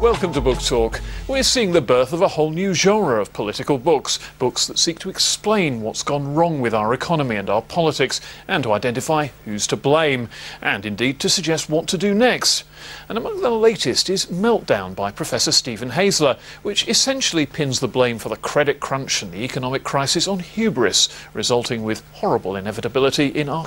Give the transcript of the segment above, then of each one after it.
Welcome to Book Talk. We're seeing the birth of a whole new genre of political books, books that seek to explain what's gone wrong with our economy and our politics, and to identify who's to blame, and indeed to suggest what to do next. And among the latest is Meltdown by Professor Stephen Haseler, which essentially pins the blame for the credit crunch and the economic crisis on hubris, resulting with horrible inevitability in our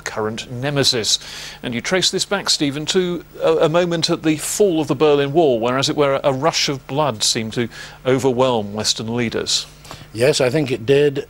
current nemesis. And you trace this back, Stephen, to a, a moment at the fall of the Berlin Wall, where, as it were, a rush of blood seemed to overwhelm Western leaders. Yes, I think it did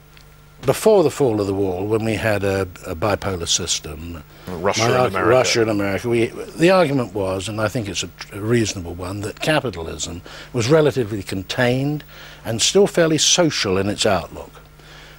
before the fall of the wall, when we had a, a bipolar system, Russia and America. Russia and America, we, the argument was, and I think it's a, a, reasonable one, that capitalism was relatively contained and still fairly social in its outlook.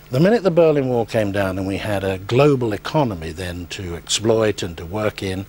The minute the Berlin Wall came down and we had a global economy then to exploit and to work in,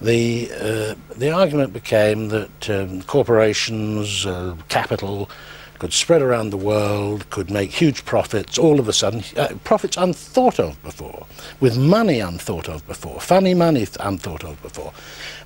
the, uh, the argument became that um, corporations, uh, capital, could spread around the world, could make huge profits all of a sudden, uh, profits unthought of before, with money unthought of before, funny money unthought of before.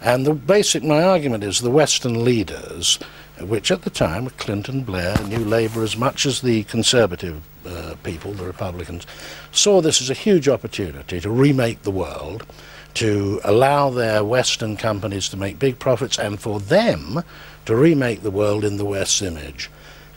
And the basic, my argument is the Western leaders, which at the time were Clinton, Blair, New Labour, as much as the conservative uh, people, the Republicans, saw this as a huge opportunity to remake the world to allow their Western companies to make big profits and for them to remake the world in the West's image.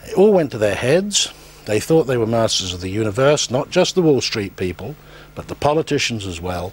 It all went to their heads. They thought they were masters of the universe, not just the Wall Street people, but the politicians as well.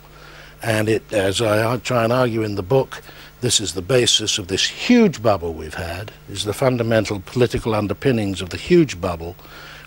And it, as I try and argue in the book, this is the basis of this huge bubble we've had, is the fundamental political underpinnings of the huge bubble,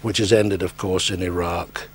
which has ended, of course, in Iraq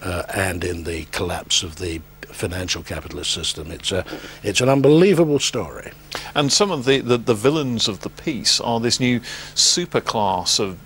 uh, and in the collapse of the financial capitalist system. It's, a, it's an unbelievable story. And some of the, the, the, villains of the piece are this new superclass of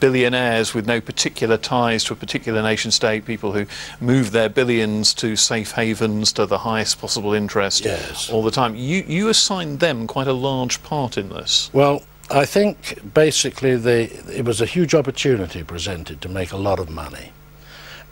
billionaires with no particular ties to a particular nation state, people who move their billions to safe havens to the highest possible interest yes. all the time. You, you assigned them quite a large part in this. Well, I think basically they, it was a huge opportunity presented to make a lot of money.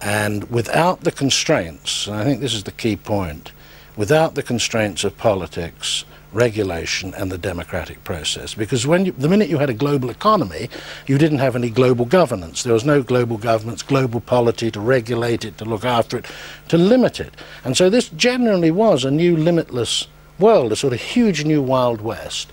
And without the constraints, and I think this is the key point, without the constraints of politics, regulation and the democratic process. Because when you, the minute you had a global economy, you didn't have any global governance. There was no global governance, global polity to regulate it, to look after it, to limit it. And so this generally was a new limitless world, a sort of huge new Wild West,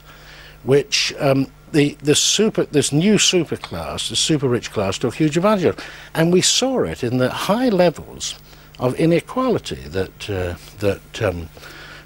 which um, the, this, super, this new super class, the super rich class, took huge advantage of. And we saw it in the high levels of inequality that, uh, that um,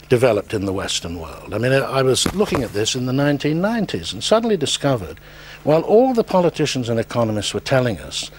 developed in the Western world. I mean, I was looking at this in the 1990s and suddenly discovered, while all the politicians and economists were telling us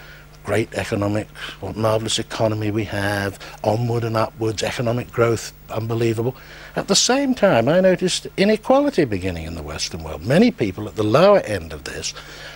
great economic, what marvelous economy we have, onward and upwards, economic growth, unbelievable. At the same time, I noticed inequality beginning in the Western world. Many people at the lower end of this,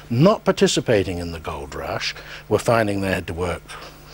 not participating in the gold rush, were finding they had to work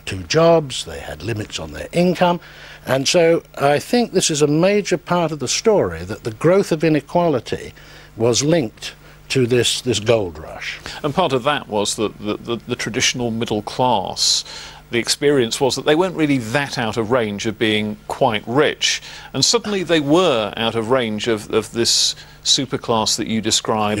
two jobs, they had limits on their income, and so I think this is a major part of the story that the growth of inequality was linked to this, this gold rush. And part of that was that the, the, the, traditional middle class, the experience was that they weren't really that out of range of being quite rich. And suddenly they were out of range of, of this superclass that you described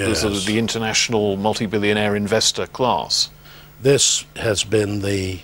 yes. as sort of the international multi-billionaire investor class. This has been the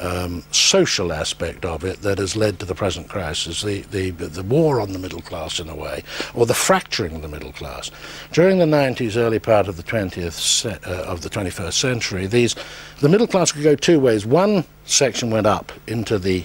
um, social aspect of it that has led to the present crisis, the, the, the war on the middle class in a way, or the fracturing of the middle class. During the 90s, early part of the 20th uh, of the 21st century, these the middle class could go two ways. One section went up into the,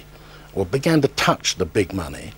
or began to touch the big money,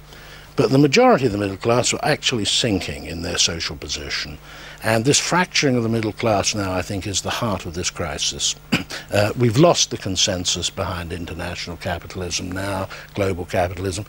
but the majority of the middle class were actually sinking in their social position. And this fracturing of the middle class now, I think, is the heart of this crisis. uh, we've lost the consensus behind international capitalism now, global capitalism.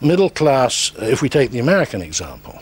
Middle class, if we take the American example,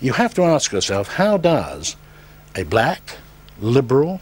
you have to ask yourself, how does a black, liberal,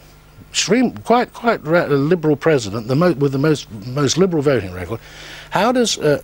extreme, quite quite liberal president, the with the most most liberal voting record, how does a,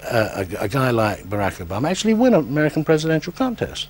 a, a, guy like Barack Obama actually win an American presidential contest?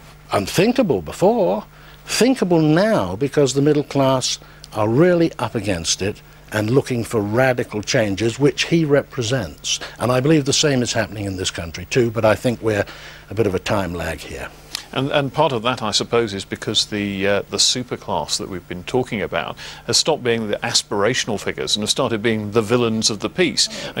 Unthinkable before thinkable now because the middle class are really up against it and looking for radical changes, which he represents. And I believe the same is happening in this country too, but I think we're a bit of a time lag here. And, and part of that, I suppose, is because the uh, the superclass that we've been talking about has stopped being the aspirational figures and have started being the villains of the piece. Uh,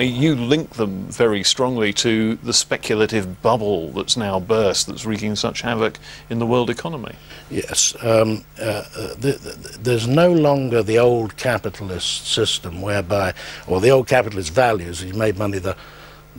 you link them very strongly to the speculative bubble that's now burst, that's wreaking such havoc in the world economy. Yes, um, uh, the, the, there's no longer the old capitalist system whereby, or the old capitalist values. You made money the,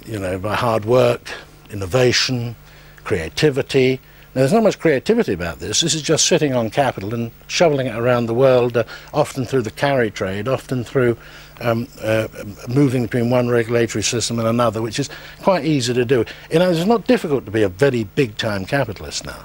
you know, by hard work, innovation, creativity. Now, there's not much creativity about this. This is just sitting on capital and shoveling it around the world, uh, often through the carry trade, often through um, uh, moving between one regulatory system and another, which is quite easy to do. You know, it's not difficult to be a very big-time capitalist now.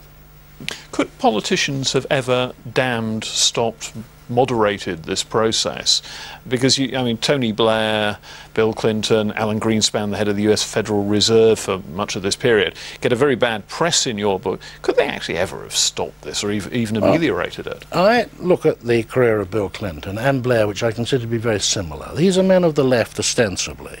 Could politicians have ever damned, stopped, moderated this process? Because, you, I mean, Tony Blair, Bill Clinton, Alan Greenspan, the head of the US Federal Reserve for much of this period, get a very bad press in your book. Could they actually ever have stopped this or even uh, ameliorated it? I look at the career of Bill Clinton and Blair, which I consider to be very similar. These are men of the left, ostensibly.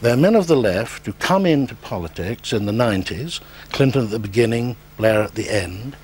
They're men of the left who come into politics in the 90s, Clinton at the beginning, Blair at the end.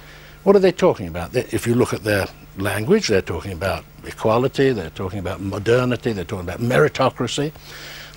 What are they talking about? If you look at their language, they're talking about equality, they're talking about modernity, they're talking about meritocracy.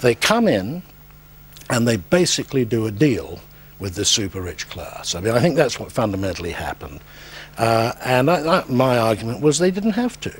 They come in and they basically do a deal with the super rich class. I mean, I think that's what fundamentally happened. Uh, and I, I, my argument was they didn't have to.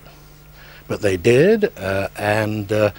But they did, uh, and uh,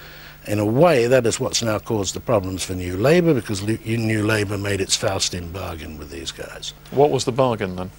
in a way, that is what's now caused the problems for New Labour because New Labour made its Faustian bargain with these guys. What was the bargain then?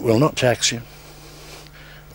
We'll not tax you.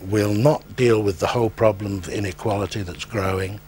We'll not deal with the whole problem of inequality that's growing.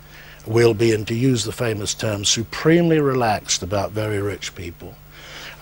We'll be, and to use the famous term, supremely relaxed about very rich people.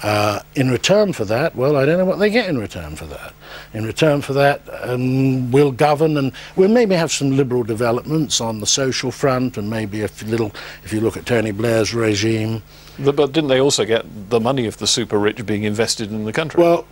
Uh, in return for that, well, I don't know what they get in return for that. In return for that, um, we'll govern and we'll maybe have some liberal developments on the social front and maybe a little, if you look at Tony Blair's regime. But, but didn't they also get the money of the super rich being invested in the country? Well,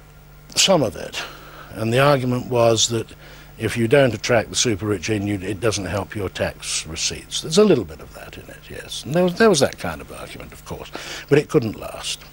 some of it. And the argument was that if you don't attract the super rich in, you, it doesn't help your tax receipts. There's a little bit of that in it, yes. And there was, there was that kind of argument, of course. But it couldn't last.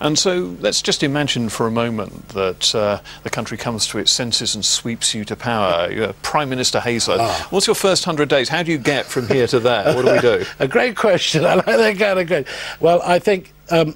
And so let's just imagine for a moment that uh, the country comes to its senses and sweeps you to power. You're Prime Minister Haseler. Ah. What's your first 100 days? How do you get from here to there? What do we do? a great question. I like that kind of question. Well, I think um,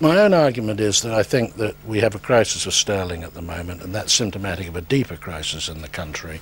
my own argument is that I think that we have a crisis of sterling at the moment, and that's symptomatic of a deeper crisis in the country.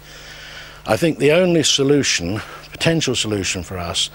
I think the only solution, potential solution for us,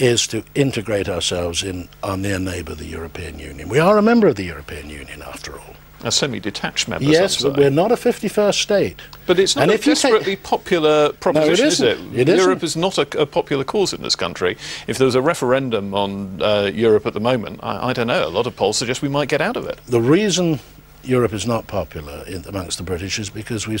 is to integrate ourselves in our near neighbour, the European Union. We are a member of the European Union, after all. A semi-detached member. Yes, but we're not a 51st state. But it's not and a desperately take... popular proposition, no, is it? it Europe is not a, a, popular cause in this country. If there was a referendum on uh, Europe at the moment, I, I don't know, a lot of polls suggest we might get out of it. The reason Europe is not popular in, amongst the British is because we've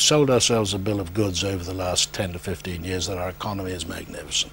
sold ourselves a bill of goods over the last 10 to 15 years that our economy is magnificent.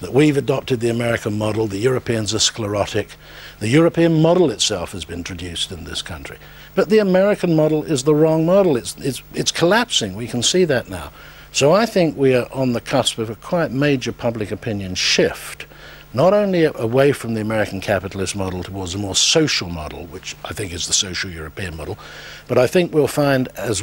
That we've adopted the American model, the Europeans are sclerotic. The European model itself has been introduced in this country. But the American model is the wrong model. It's, it's, it's collapsing. We can see that now. So I think we are on the cusp of a quite major public opinion shift not only away from the American capitalist model towards a more social model, which I think is the social European model, but I think we'll find as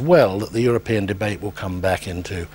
well that the European debate will come back into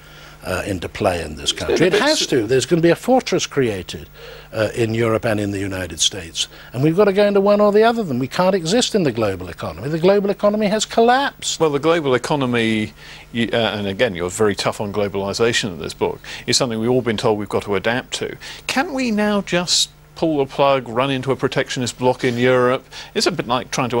uh, into play in this country. It has to. There's going to be a fortress created uh, in Europe and in the United States. And we've got to go into one or the other of them. We can't exist in the global economy. The global economy has collapsed. Well, the global economy, uh, and again, you're very tough on globalization in this book, is something we've all been told we've got to adapt to. Can we now just pull the plug, run into a protectionist bloc in Europe. It's a bit like trying to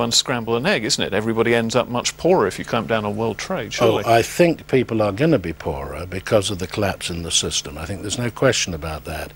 unscramble an egg, isn't it? Everybody ends up much poorer if you clamp down on world trade, surely. Oh, I think people are going to be poorer because of the collapse in the system. I think there's no question about that.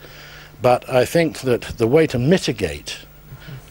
But I think that the way to mitigate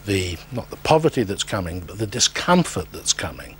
the, not the poverty that's coming, but the discomfort that's coming,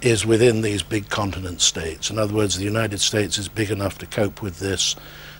is within these big continent states. In other words, the United States is big enough to cope with this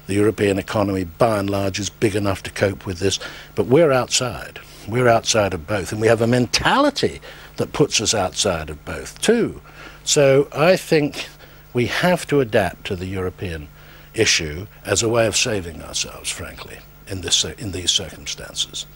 the European economy, by and large, is big enough to cope with this, but we're outside. We're outside of both, and we have a mentality that puts us outside of both, too. So I think we have to adapt to the European issue as a way of saving ourselves, frankly, in, this, in these circumstances.